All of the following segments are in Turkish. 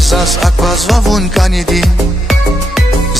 esas akvaz va vun kanidi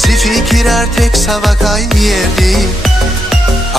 Zifikirer tek savakay yerdi.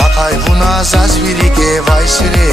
Akay vunaz az virike vaysire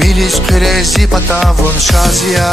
Milis krezi patavun shazia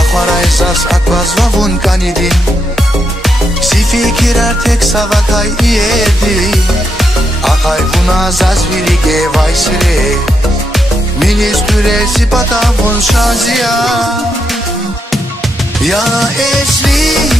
Akhara esas akvaz va vun kanidi Zifikirer tek savakay yerdi. Akay vunaz az virike vaysire Milis krezi patavun esli,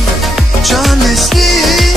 can esli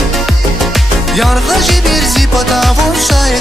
Yargacı bir zipada vonsa esli Esli,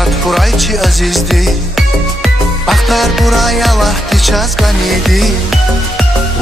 Murat Kurayçı azizdi. Bakhtar buraya vahdi çazganiydi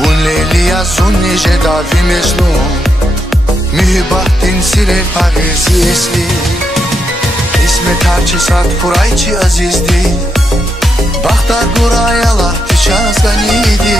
Un Leyliya Sunni Cedavi Mecnun Mühibahdin Silev Pagizi Esli. İsmet Harçı Sat Kurayçı azizdi. Bakhtar buraya vahdi çazganiydi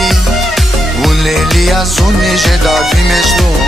Un Leyliya Sunni Cedavi Mecnun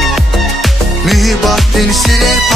Mühibahdin Silev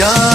Ya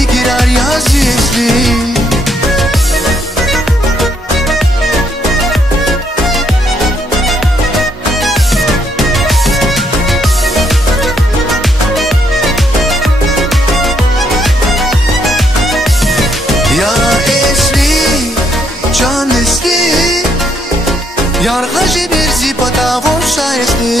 Bir zipata vonsa esli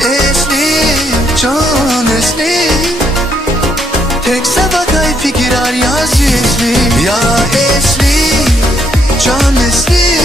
Esli, can esli Tek sabakay fikirar yaz esli Ya esli, can esli